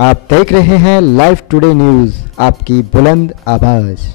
आप देख रहे हैं लाइव टुडे न्यूज़ आपकी बुलंद आवाज़।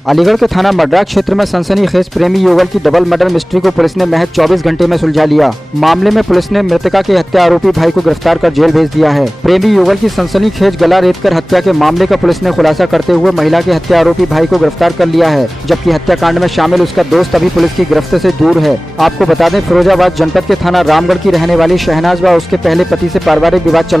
अलीगढ़ के थाना मडरा क्षेत्र में सनसनीखेज प्रेमी युगल की डबल मर्डर मिस्ट्री को पुलिस ने महज 24 घंटे में सुलझा लिया। मामले में पुलिस ने मृतका के हत्या आरोपी भाई को गिरफ़्तार कर जेल भेज दिया है। प्रेमी युगल की सनसनीखेज गला रेत कर हत्या के मामले का पुलिस ने खुलासा करते हुए महिला के हत्या आरोपी भाई को गिरफ़्तार कर लिया है, जबकि हत्याकांड में शामिल उसका दोस्त अभी पुलिस की गिरफ्त ऐसी दूर है। आपको बता दें, फिरोजाबाद जनपद के थाना रामगढ़ की रहने वाली शहनाज व उसके पहले पति ऐसी पारिवारिक विवाद चल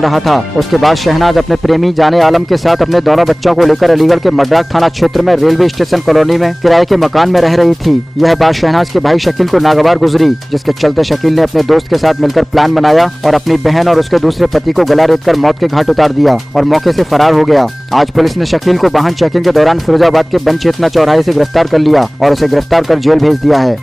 रहा था। उसके बाद शहनाज अपने प्रेमी जाने आलम के साथ अपने दोनों बच्चों को लेकर अलीगढ़ के मड्राक थाना क्षेत्र में रेलवे स्टेशन कॉलोनी में किराए के मकान में रह रही थी। यह बात शहनाज के भाई शकील को नागवार गुजरी, जिसके चलते शकील ने अपने दोस्त के साथ मिलकर प्लान बनाया और अपनी बहन और उसके दूसरे पति को गला रेत कर मौत के घाट उतार दिया और मौके ऐसी फरार हो गया। आज पुलिस ने शकील को वाहन चेकिंग के दौरान फिरोजाबाद के बन चेतना चौराहे ऐसी गिरफ़्तार कर लिया और उसे गिरफ़्तार कर जेल भेज दिया है।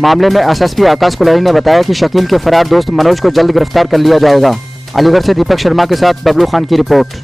मामले में एसएसपी आकाश कुलहरी ने बताया की शकील के फरार दोस्त मनोज को जल्द गिरफ़्तार कर लिया जाएगा। अलीगढ़ से दीपक शर्मा के साथ बबलू खान की रिपोर्ट।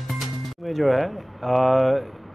में जो है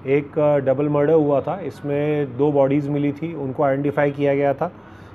एक डबल मर्डर हुआ था। इसमें दो बॉडीज़ मिली थी उनको आइडेंटिफाई किया गया था।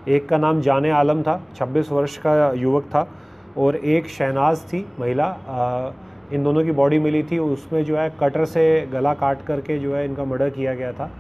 एक का नाम जाने आलम था 26 वर्ष का युवक था और एक शहनाज थी महिला। आ, इन दोनों की बॉडी मिली थी उसमें जो है कटर से गला काट करके जो है इनका मर्डर किया गया था।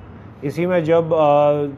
इसी में जब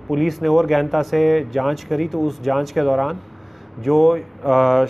पुलिस ने और गहनता से जाँच करी तो उस जाँच के दौरान जो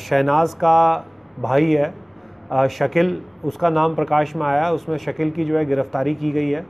शहनाज का भाई है शकील उसका नाम प्रकाश में आया। उसमें शकील की जो है गिरफ़्तारी की गई है।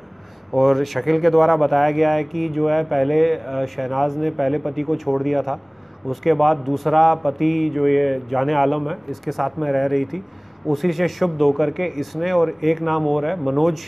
और शकील के द्वारा बताया गया है कि जो है पहले शहनाज ने पहले पति को छोड़ दिया था। उसके बाद दूसरा पति जो ये जाने आलम है, इसके साथ में रह रही थी। उसी से शुभ होकर के इसने और एक नाम और है, मनोज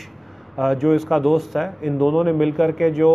जो इसका दोस्त है। इन दोनों ने मिलकर के जो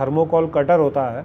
थर्मोकॉल कटर होता है,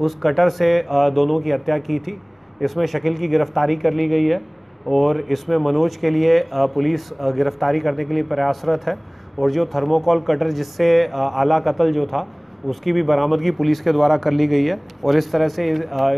उस कटर से दोनों की हत्या की थी। इसमें शकील की गिरफ्तारी कर ली गई है और इसमें मनोज के लिए पुलिस गिरफ्तारी करने के लिए प्रयासरत है। और जो थर्मोकॉल कटर जिससे आला कत्ल जो था, उसकी भी बरामदगी पुलिस के द्वारा कर ली गई है। और इस तरह से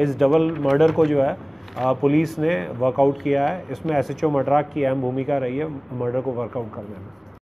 इस डबल मर्डर को जो है पुलिस ने वर्कआउट किया है। इसमें एसएचओ मड्राक की अहम भूमिका रही है मर्डर को वर्कआउट करने में।